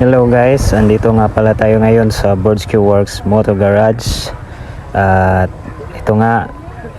Hello guys, andito nga pala tayo ngayon sa Birdsky Works Motor Garage. At ito nga,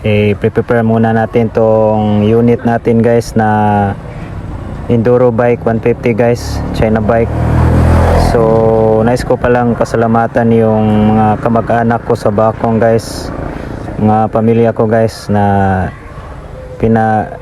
eh, prepare muna natin tong unit natin guys na Enduro bike 150 guys, China bike. So, nice ko palang pasalamatan yung mga kamag-anak ko sa Bakong guys. Mga pamilya ko guys na pina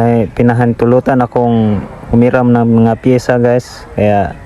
ay, pinahantulutan akong umiram ng mga pyesa guys. Kaya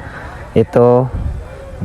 ito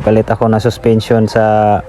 palit ako na suspension sa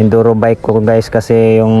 enduro bike ko guys kasi yung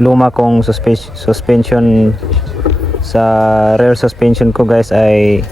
luma kong suspe- suspension sa rear suspension ko guys ay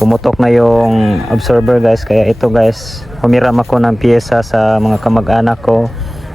pumutok na yung absorber guys. Kaya ito guys humiram ako ng pyesa sa mga kamag-anak ko.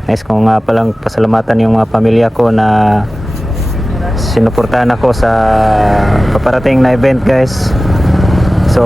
Nice ko nga palang pasalamatan yung mga pamilya ko na sinuportahan ako sa paparating na event guys. So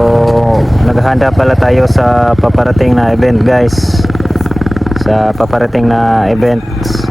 naghahanda pala tayo sa paparating na event guys. Sa paparating na events.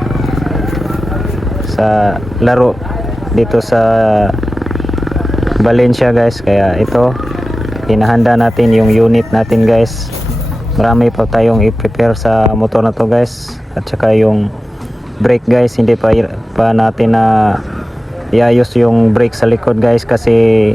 Sa laro dito sa Valencia guys. Kaya ito hinahanda natin yung unit natin guys. Marami pa tayong i-prepare sa motor na to guys. At saka yung brake guys. Hindi pa, pa natin na iayos yung brake sa likod guys kasi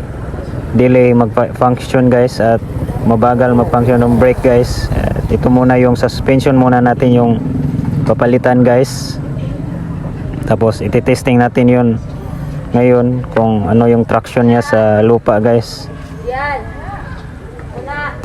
delay mag-function guys at mabagal mag-function ng brake guys. At ito muna yung suspension muna natin yung papalitan guys. Tapos iti-testing natin yun ngayon kung ano yung traction niya sa lupa guys.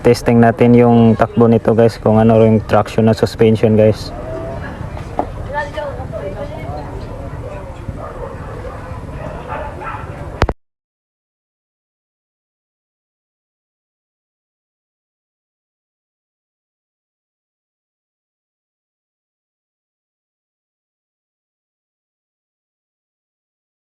Testing natin yung takbo nito guys kung ano yung traction na suspension guys